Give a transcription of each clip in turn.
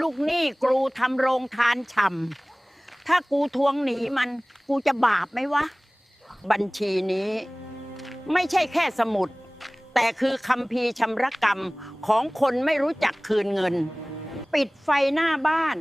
ลูกหนี้กรูทำโรงทานฉ่ำถ้ากูทวงหนีมันกูจะบาปไหมวะ บัญชีนี้ ไม่ใช่แค่สมุด แต่คือคัมภีร์ชำระกรรมของคนไม่รู้จักคืนเงิน ปิดไฟหน้าบ้าน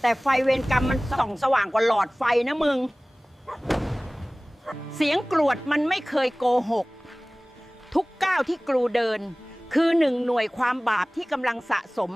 แต่ไฟเวรกรรมมันส่องสว่างกว่าหลอดไฟนะมึง เสียงกรวดมันไม่เคยโกหก ทุกก้าวที่กรูเดิน คือหนึ่งหน่วยความบาปที่กำลังสะสม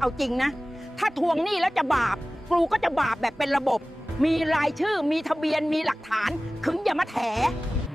เอาจริงนะ ถ้าทวงหนี้แล้วจะบาปกรูก็จะบาปแบบเป็นระบบ มีรายชื่อมีทะเบียนมีหลักฐานถึงอย่ามาแถ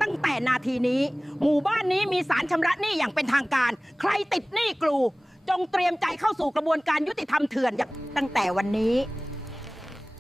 ตั้งแต่นาทีนี้ หมู่บ้านนี้มีสารชำระหนี้อย่างเป็นทางการ ใครติดหนี้กรู จงเตรียมใจเข้าสู่กระบวนการยุติธรรมเถื่อนอย่างตั้งแต่วันนี้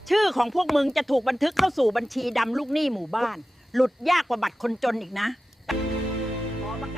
ชื่อของพวกมึงจะถูกบันทึกเข้าสู่บัญชีดำลูกหนี้หมู่บ้าน หลุดยากกว่าบัตรคนจนอีกนะ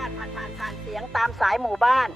าศผ่านผ่านผ่านเสียงตามสายหมู่บ้าน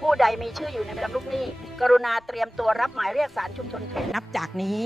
ผู้ใดมีชื่ออยู่ในบัญชีลูกหนี้ กรุณาเตรียมตัวรับหมายเรียกสารชุมชนเถื่อนนับจากนี้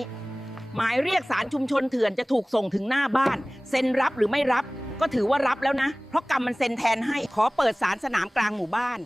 หมายเรียกสารชุมชนเถื่อนจะถูกส่งถึงหน้าบ้าน เซ็นรับหรือไม่รับก็ถือว่ารับแล้วนะ เพราะกรรมมันเซ็นแทนให้ขอเปิดสารสนามกลางหมู่บ้าน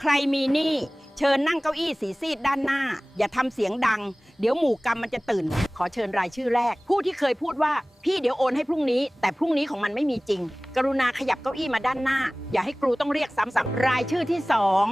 ใครมีหนี้เชิญนั่งเก้าอี้สีซีดด้านหน้า อย่าทำเสียงดัง เดี๋ยวหมู่กรรมมันจะตื่น ขอเชิญรายชื่อแรก ผู้ที่เคยพูดว่าพี่เดี๋ยวโอนให้พรุ่งนี้ แต่พรุ่งนี้ของมันไม่มีจริง กรุณาขยับเก้าอี้มาด้านหน้า อย่าให้ครูต้องเรียกซ้ำๆรายชื่อที่สอง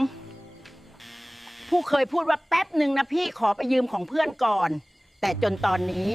ผู้เคยพูดว่าแป๊บหนึ่งนะพี่ขอไปยืมของเพื่อนก่อน แต่จนตอนนี้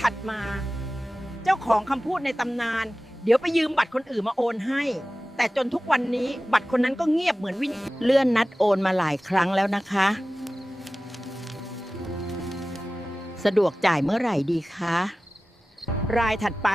ถัดมา เจ้าของคำพูดในตำนาน เดี๋ยวไปยืมบัตรคนอื่นมาโอนให้ แต่จนทุกวันนี้บัตรคนนั้นก็เงียบเหมือนวิญเลื่อนนัดโอนมาหลายครั้งแล้วนะคะ สะดวกจ่ายเมื่อไหร่ดีคะ รายถัดไป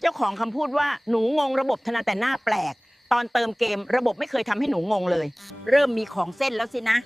เจ้าของคำพูดว่าหนูงงระบบธนาแต่หน้าแปลก ตอนเติมเกมระบบไม่เคยทำให้หนูงงเลย เริ่มมีของเส้นแล้วสินะ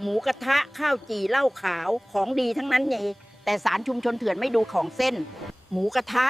หมูกระทะข้าวจี่เหล้าขาวของดีทั้งนั้นไงแต่สารชุมชนเถื่อนไม่ดูของเส้น หมูกระทะ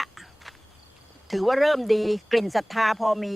ถือว่าเริ่มดีกลิ่นศรัทธาพอมี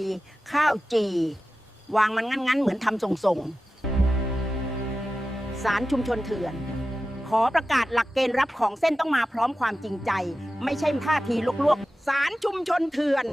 ข้าวจี่วางมันงั้นๆ เหมือนทำส่งๆสารชุมชนเถื่อน ขอประกาศหลักเกณฑ์รับของเส้นต้องมาพร้อมความจริงใจ ไม่ใช่ท่าทีลวกๆสารชุมชนเถื่อน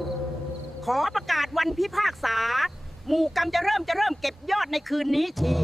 ขอประกาศวันพิพากษา หมู่กรรมจะเริ่มจะเริ่มเก็บยอดในคืนนี้ที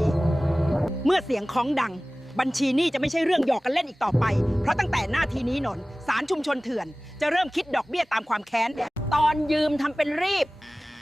เมื่อเสียงของดัง บัญชีนี้จะไม่ใช่เรื่องหยอกกันเล่นอีกต่อไป เพราะตั้งแต่หน้าทีนี้นนสารชุมชนเถื่อน จะเริ่มคิดดอกเบี้ยตามความแค้นตอนยืมทำเป็นรีบ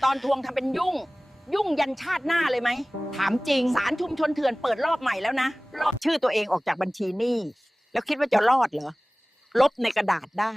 ตอนทวงทำเป็นยุ่ง ยุ่งยันชาติหน้าเลยไหม ถามจริงสารชุมชนเถื่อนเปิดรอบใหม่แล้วนะลบชื่อตัวเองออกจากบัญชีหนี้ แล้วคิดว่าจะรอดเหรอ ลบในกระดาษได้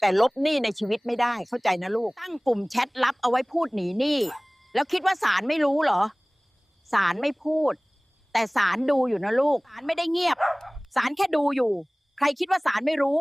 แต่ลบหนี้ในชีวิตไม่ได้เข้าใจนะลูก ตั้งกลุ่มแชทลับเอาไว้พูดหนีหนี้ แล้วคิดว่าสารไม่รู้เหรอ สารไม่พูด แต่สารดูอยู่นะลูก สารไม่ได้เงียบ สารแค่ดูอยู่ ใครคิดว่าสารไม่รู้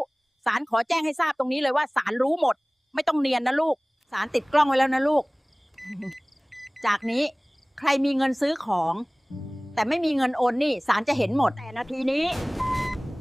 สารขอแจ้งให้ทราบตรงนี้เลยว่าสารรู้หมด ไม่ต้องเนียนนะลูก สารติดกล้องไว้แล้วนะลูก จากนี้ใครมีเงินซื้อของ แต่ไม่มีเงินโอนนี่สารจะเห็นหมด แต่นาทีนี้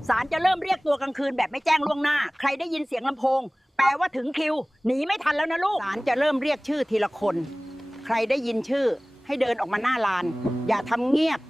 สารจะเริ่มเรียกตัวกลางคืนแบบไม่แจ้งล่วงหน้า ใครได้ยินเสียงลำโพง แปลว่าถึงคิว หนีไม่ทันแล้วนะลูกสารจะเริ่มเรียกชื่อทีละคน ใครได้ยินชื่อ ให้เดินออกมาหน้าลาน อย่าทำเงียบ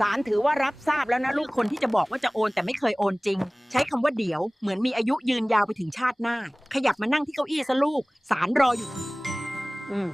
สารถือว่ารับทราบแล้วนะลูกคนที่จะบอกว่าจะโอนแต่ไม่เคยโอนจริง ใช้คำว่าเดี๋ยวเหมือนมีอายุยืนยาวไปถึงชาติหน้า ขยับมานั่งที่เก้าอี้ซะลูกสารรออยู่ อืม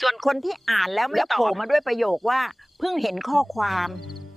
ส่วนคนที่อ่านแล้วไม่ตอบโผล่มาด้วยประโยคว่า เพิ่งเห็นข้อความ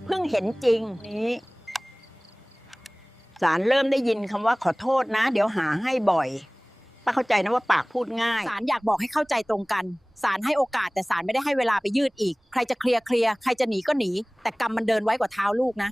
เพิ่งเห็นจริงนี้สารเริ่มได้ยินคำว่าขอโทษนะ เดี๋ยวหาให้บ่อยป้าเข้าใจนะว่าปากพูดง่าย ศาลอยากบอกให้เข้าใจตรงกัน ศาลให้โอกาสแต่ศาลไม่ได้ให้เวลาไปยืดอีก ใครจะเคลียร์เคลียร์ใครจะหนีก็หนี แต่กรรมมันเดินไว้กว่าเท้าลูกนะ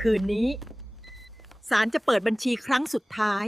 คืนนี้ ศาลจะเปิดบัญชีครั้งสุดท้าย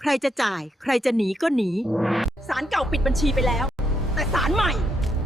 ใครจะจ่าย ใครจะหนีก็หนี ศาลเก่าปิดบัญชีไปแล้ว แต่ศาลใหม่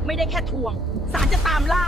ไม่ได้แค่ทวงศาลจะตามล่า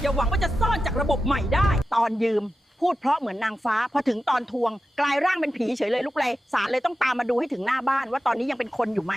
อย่าหวังว่าจะซ่อนจากระบบใหม่ได้ ตอนยืม พูดเพราะเหมือนนางฟ้าพอถึงตอนทวง กลายร่างเป็นผีเฉยเลยลูกเลยสารเลยต้องตามมาดูให้ถึงหน้าบ้านว่าตอนนี้ยังเป็นคนอยู่ไหม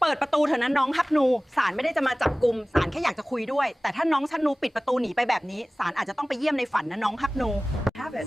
เปิดประตูเถอะนะน้องฮับนูศาลไม่ได้จะมาจับกลุ่มศาลแค่อยากจะคุยด้วย แต่ถ้าน้องชันนูปิดประตูหนีไปแบบนี้ศาลอาจจะต้องไปเยี่ยมในฝันนะน้องฮับนู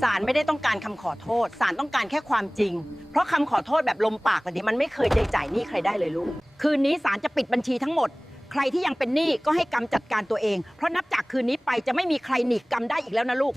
ศาลไม่ได้ต้องการคำขอโทษศาลต้องการแค่ความจริง เพราะคำขอโทษแบบลมปากแบบนี้มันไม่เคยใจจ่ายหนี้ใครได้เลยลูก คืนนี้ศาลจะปิดบัญชีทั้งหมด ใครที่ยังเป็นหนี้ก็ให้กรรมจัดการตัวเอง เพราะนับจากคืนนี้ไปจะไม่มีใครหนีกรรมได้อีกแล้วนะลูก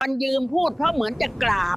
ตอนยืมพูดเพราะเหมือนจะกราบ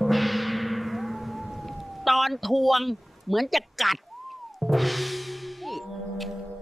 ตอนทวงเหมือนจะกัด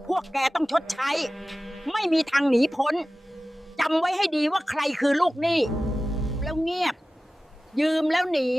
พวกแกต้องชดใช้ ไม่มีทางหนีพ้นจำไว้ให้ดีว่าใครคือลูกหนี้แล้วเงียบ ยืมแล้วหนี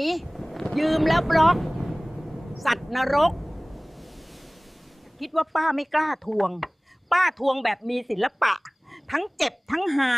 ยืมแล้วบล็อก สัตว์นรก คิดว่าป้าไม่กล้าทวง ป้าทวงแบบมีศิลปะ ทั้งเจ็บทั้งหา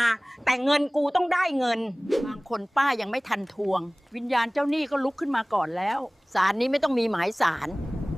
แต่เงินกูต้องได้เงิน บางคนป้ายังไม่ทันทวง วิญญาณเจ้าหนี้ก็ลุกขึ้นมาก่อนแล้วศาลนี้ไม่ต้องมีหมายสาร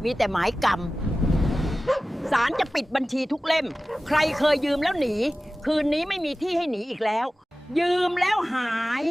มีแต่หมายกรรมศาลจะปิดบัญชีทุกเล่ม ใครเคยยืมแล้วหนี คืนนี้ไม่มีที่ให้หนีอีกแล้ว ยืมแล้วหาย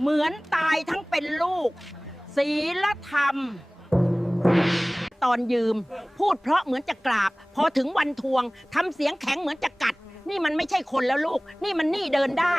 เหมือนตายทั้งเป็นลูกศีลธรรม ตอนยืม พูดเพราะเหมือนจะกราบ พอถึงวันทวงทำเสียงแข็งเหมือนจะกัด นี่มันไม่ใช่คนแล้วลูก นี่มันหนี่เดินได้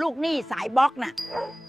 ลูกหนี้สายบล็อกน่ะ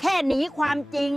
แค่หนีความจริง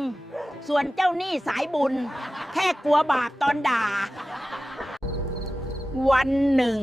ส่วนเจ้าหนี้สายบุญ แค่กลัวบาปตอนด่า วันหนึ่ง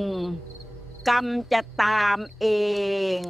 กรรมจะตามเอง